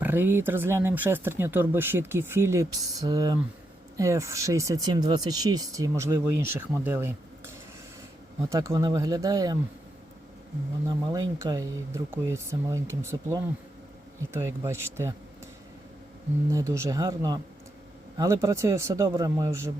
Привіт, розглянемо шестерню турбощітки Philips е, F6726 і, можливо, інших моделей. Отак вона виглядає. Вона маленька і друкується маленьким соплом. І то, як бачите, не дуже гарно. Але працює все добре. Ми вже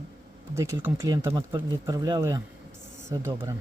декільком клієнтам відправляли. Все добре.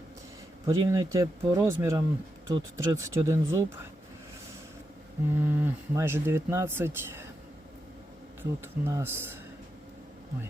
Порівнюйте по розмірам. Тут 31 зуб. Майже 19. Тут в нас. Ой.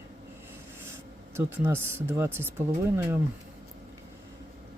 Тут в нас 20 з половиною.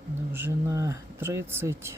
Довжина 30.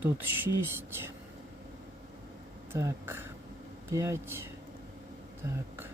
Тут 6. Так. 5. Так.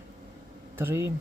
3.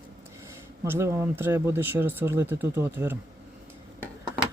Можливо, вам треба буде ще розсверлити тут отвір.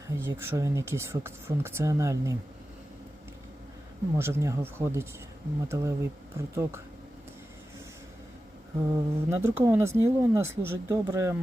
Якщо він якийсь функціональний. Може в нього входить металевий пруток. Е, Надрукована з нейлона, служить добре.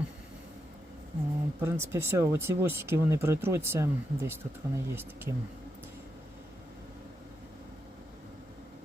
В принципі, все, оці восики вони притруться, десь тут вони є такі.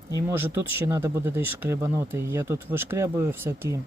І може тут ще треба буде десь шкребанути. Я тут вишкрябую всякі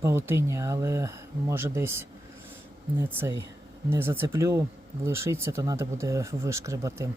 паутині, але може десь не цей. Не зацеплю, лишиться, то треба буде вишкребати.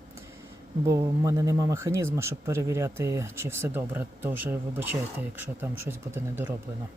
Бо в мене нема механізму, щоб перевіряти, чи все добре, то вже вибачайте, якщо там щось буде недороблено.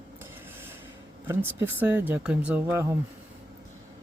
В принципі, все. Дякуємо за увагу.